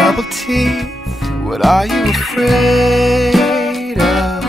double teeth. What are you afraid of?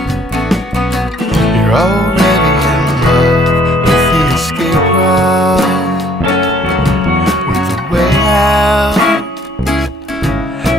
You're already in love with the escape route, with the way out,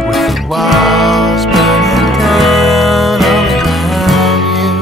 with the walls burning down all around you,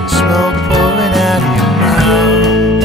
and smoke pouring out of your mouth,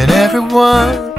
and everyone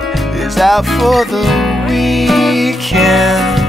out for the weekend.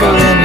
buckling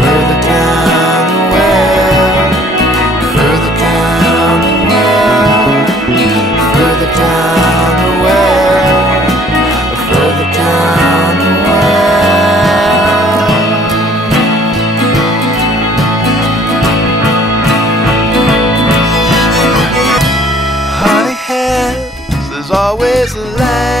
this land.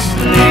Christ.